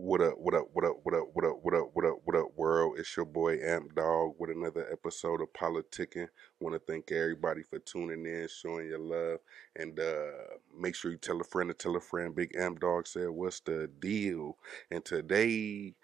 What up, what up, what up, what up, what up, what up, what up, what up, world? It's your boy Amp Dog with another episode of Politickin. Want to thank everybody for tuning in, showing your love, and uh, make sure you tell a friend to tell a friend. Big Amp Dog said, What's the deal? And today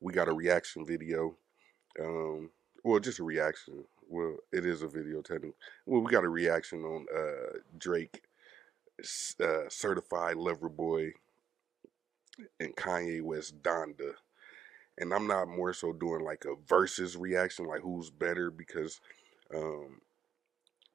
we got a reaction video. Um, well, just a reaction. Well, it is a video, technically. Well, we got a reaction on uh, Drake, uh, Certified Lover Boy and Kanye West Donda. And I'm not more so doing like a versus reaction, like who's better, because um,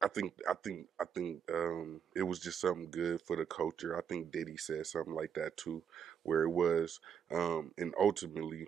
I think I think I think um, it was just something good for the culture. I think Diddy said something like that too, where it was, um, and ultimately,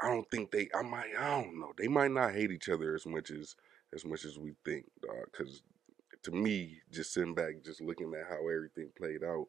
I don't think they. I might. I don't know. They might not hate each other as much as as much as we think, dog. because to me, just sitting back, just looking at how everything played out,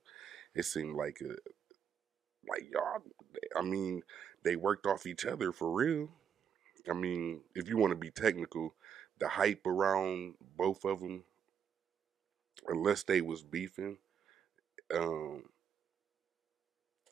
it seemed like a, like y'all. I mean, they worked off each other for real. I mean, if you want to be technical, the hype around both of them, unless they was beefing, um,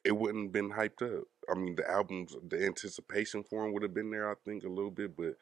it wouldn't have been hyped up. I mean, the albums, the anticipation for them would have been there, I think, a little bit, but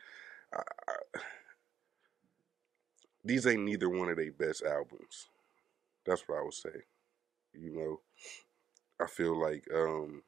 I, I, these ain't neither one of their best albums. That's what I would say. You know, I feel like um,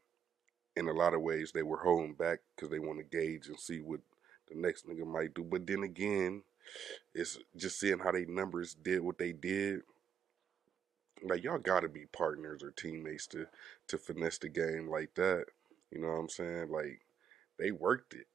in a lot of ways they were holding back because they want to gauge and see what the next nigga might do. But then again, it's just seeing how they numbers did what they did. Like y'all gotta be partners or teammates to to finesse the game like that. You know what I'm saying? Like they worked it.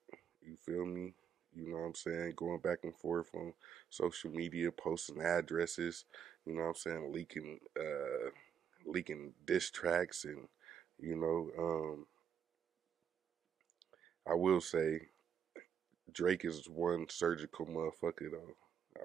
You feel me? You know what I'm saying? Going back and forth on social media, posting addresses, you know what I'm saying, leaking uh leaking diss tracks and you know, um I will say Drake is one surgical motherfucker though.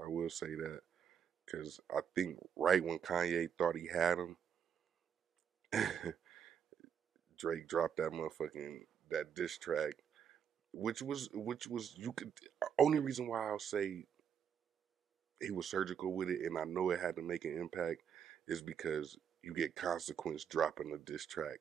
I will say that. Cause I think right when Kanye thought he had him, Drake dropped that motherfucking that diss track which was which was you could only reason why I'll say he was surgical with it, and I know it had to make an impact, is because you get consequence dropping a diss track.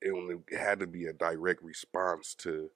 It only had to be a direct response to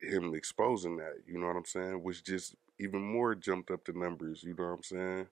him exposing that. You know what I'm saying? Which just even more jumped up the numbers. You know what I'm saying?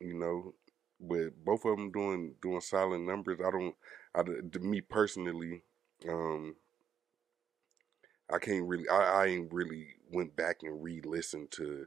You know, but both of them doing doing solid numbers. I don't. I to me personally, um, I can't really. I, I ain't really went back and re-listened to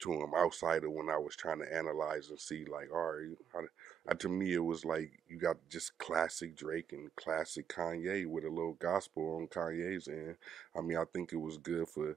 to him outside of when I was trying to analyze and see like, all right, how, to me it was like you got just classic Drake and classic Kanye with a little gospel on Kanye's end. I mean, I think it was good for,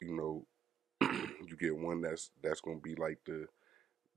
you know, you get one that's that's gonna be like the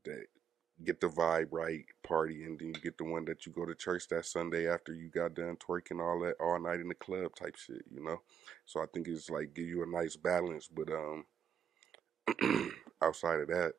that get the vibe right, party, and then you get the one that you go to church that Sunday after you got done twerking all that all night in the club type shit, you know. So I think it's like give you a nice balance, but um, outside of that,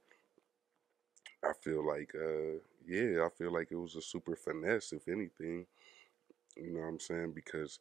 I feel like uh, yeah, I feel like it was a super finesse, if anything. You know what I'm saying? Because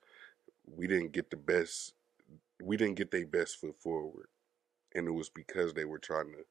we didn't get the best, we didn't get their best foot forward, and it was because they were trying to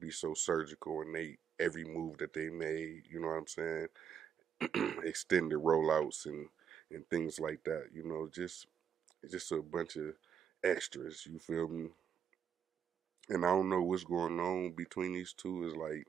be so surgical and they every move that they made, you know what I'm saying? Extended rollouts and and things like that, you know, just just a bunch of extras, you feel me? And I don't know what's going on between these two is like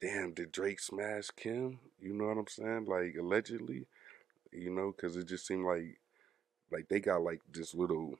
damn, did Drake smash Kim? You know what I'm saying? Like allegedly, you know, cuz it just seemed like like they got like this little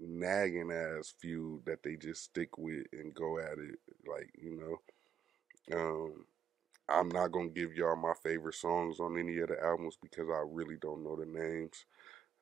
nagging ass feud that they just stick with and go at it. Like, you know. Um, I'm not gonna give y'all my favorite songs on any of the albums because I really don't know the names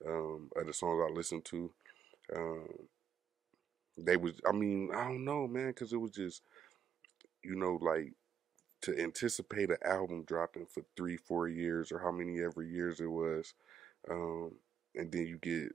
um, of the songs I listen to. Um, they was, I mean, I don't know, man, because it was just, you know, like to anticipate an album dropping for three, four years or how many ever years it was, um, and then you get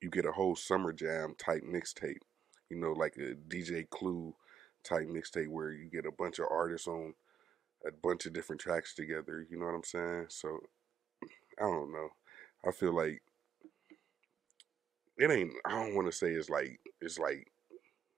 you get a whole summer jam type mixtape, you know, like a DJ Clue type mixtape where you get a bunch of artists on a bunch of different tracks together. You know what I'm saying? So I don't know. I feel like it ain't. I don't want to say it's like it's like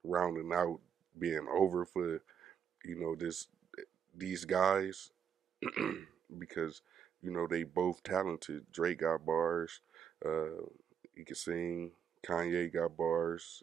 rounding out being over for you know this these guys because you know they both talented. Drake got bars. Uh, he can sing. Kanye got bars.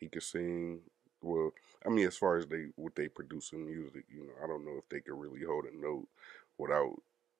He can sing. Well, I mean, as far as they what they produce in music, you know, I don't know if they could really hold a note without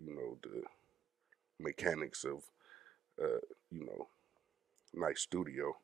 you know the mechanics of uh, you know nice studio.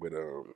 But um,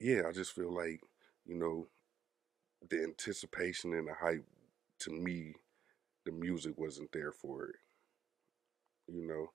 yeah, I just feel like you know the anticipation and the hype to me, the music wasn't there for it. You know,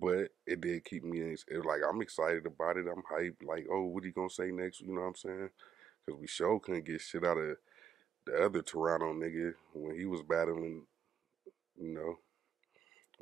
but it did keep me in. It, like I'm excited about it. I'm hyped. Like, oh, what are you gonna say next? You know what I'm saying? Because we sure couldn't get shit out of the other Toronto nigga when he was battling. You know,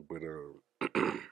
but um.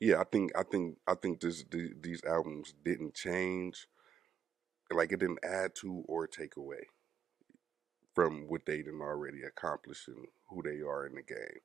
yeah, I think I think I think this the, these albums didn't change, like it didn't add to or take away from what they didn't already accomplish and who they are in the game.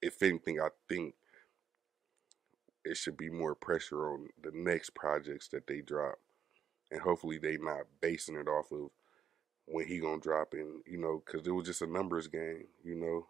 If anything, I think it should be more pressure on the next projects that they drop, and hopefully they not basing it off of when he gonna drop in, you know, because it was just a numbers game, you know,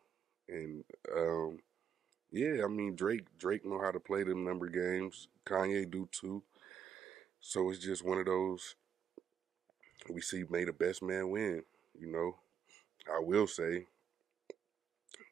and um, yeah, I mean Drake Drake know how to play them number games. Kanye do too. So it's just one of those we see may the best man win, you know. I will say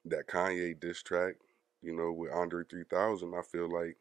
that Kanye diss track, you know, with Andre 3000, I feel like,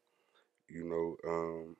you know, um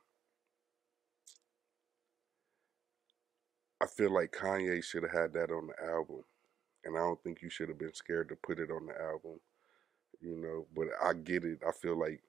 I feel like Kanye should have had that on the album. And I don't think you should have been scared to put it on the album you know. But I get it. I feel like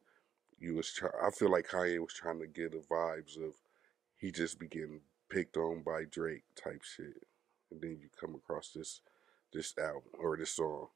you was try- I feel like Kanye was trying to get the vibes of he just be getting picked on by Drake type shit, and then you come across this this album or this song,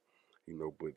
you know. But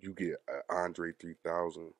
you get Andre three thousand,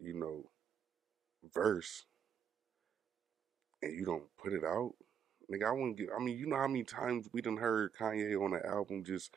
you know, verse, and you don't put it out. Nigga, I wouldn't get. I mean, you know how many times we done heard Kanye on the album just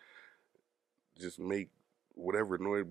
just make whatever noise.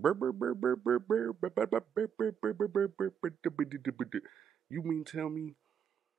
You mean tell me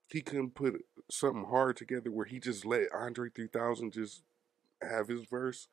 he couldn't put something hard together where he just let Andre 3000 just have his verse?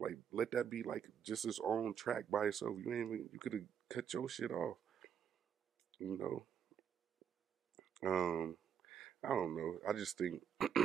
Like, let that be like just his own track by itself. You ain't even, you could have cut your shit off. You know? Um, I don't know. I just think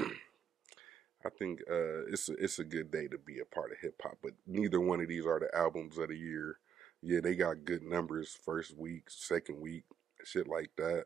I think uh, it's a, it's a good day to be a part of hip hop, but neither one of these are the albums of the year. Yeah, they got good numbers first week, second week, shit like that,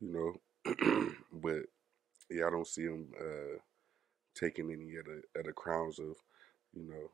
you know. but yeah, I don't see them uh, taking any of the of the crowns of, you know.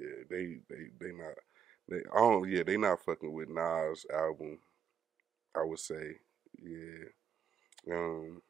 Yeah, they they they not they oh yeah they not fucking with Nas album. I would say yeah. Um,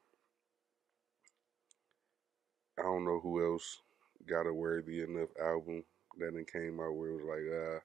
I don't know who else got a worthy enough album that then came out where it was like, ah, uh,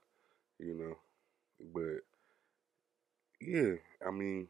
you know. But yeah, I mean,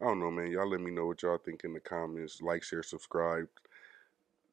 I don't know, man. Y'all let me know what y'all think in the comments. Like, share, subscribe.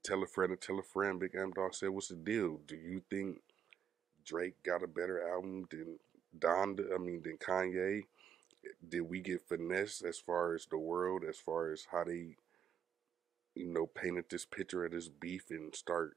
Tell a friend and tell a friend. Big M Dog said, "What's the deal? Do you think Drake got a better album than Donda? I mean, than Kanye? Did we get finesse as far as the world, as far as how they you know, painted this picture of this beef and start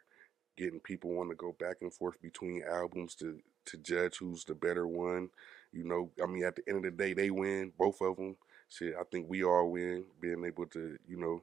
getting people want to go back and forth between albums to to judge who's the better one. You know, I mean, at the end of the day, they win, both of them. Shit, I think we all win, being able to, you know,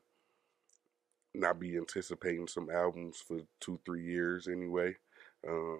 not be anticipating some albums for two, three years anyway. Um,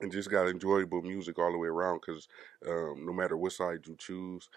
and just got enjoyable music all the way around because um, no matter what side you choose,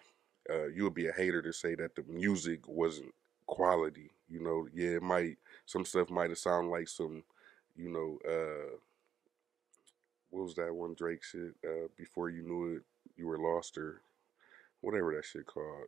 uh, you would be a hater to say that the music wasn't quality. You know, yeah, it might some stuff might have sound like some, you know, uh what was that one Drake shit? Uh before you knew it, you were lost or whatever that shit called.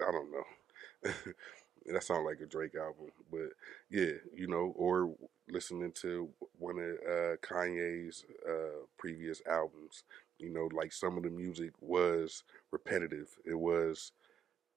I don't know. that sounds like a Drake album, but yeah, you know, or listening to one of uh, Kanye's uh, previous albums. You know, like some of the music was repetitive. It was,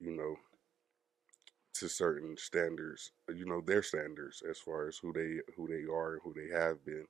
you know, to certain standards, you know, their standards as far as who they who they are and who they have been.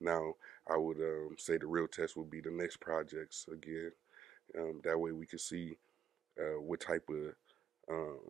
Now, I would um, say the real test would be the next projects again. Um, that way, we can see uh, what type of um,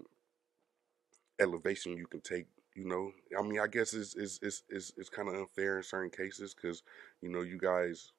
elevation you can take. You know, I mean, I guess it's it's it's it's, it's kind of unfair in certain cases because you know you guys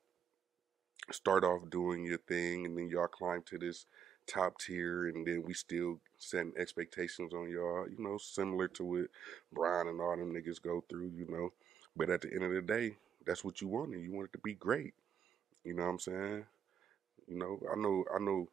start off doing your thing and then y'all climb to this top tier and then we still setting expectations on y'all, you know, similar to what Brian and all them niggas go through, you know. But at the end of the day, that's what you wanted. You wanted to be great. You know what I'm saying? You know, I know I know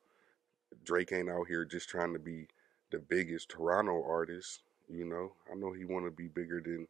Drake ain't out here just trying to be the biggest Toronto artist, you know. I know he want to be bigger than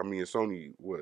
I mean, it's only what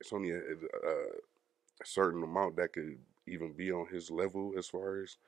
it's only a, a, a certain amount that could even be on his level as far as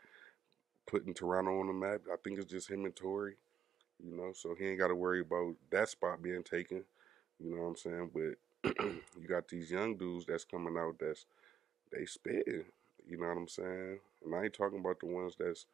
putting Toronto on the map. I think it's just him and Tory, you know, so he ain't got to worry about that spot being taken. You know what I'm saying? But you got these young dudes that's coming out that's they spitting. You know what I'm saying? And I ain't talking about the ones that's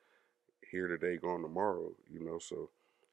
here today, gone tomorrow. You know, so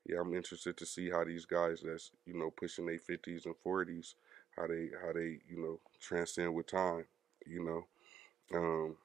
yeah, I'm interested to see how these guys that's you know pushing their 50s and 40s, how they how they you know transcend with time. You know, um,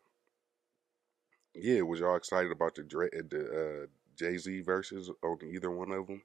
yeah, was y'all excited about the the uh, Jay Z verses on either one of them?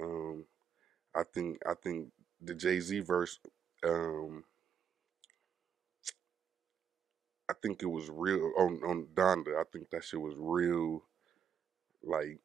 Um, I think I think the Jay Z verse. Um, I think it was real on on Donda. I think that shit was real. Like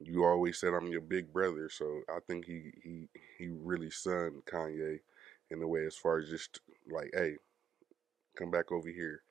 you always said, I'm your big brother, so I think he he he really sunned Kanye in a way as far as just like, hey, come back over here.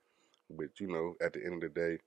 But you know, at the end of the day,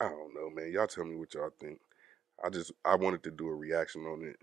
I don't know, man. Y'all tell me what y'all think. I just I wanted to do a reaction on it.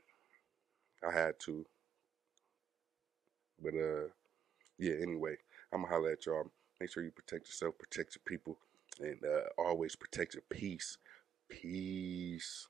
I had to. But uh yeah, anyway, I'm gonna holler at y'all. Make sure you protect yourself, protect your people, and uh, always protect your peace. Peace.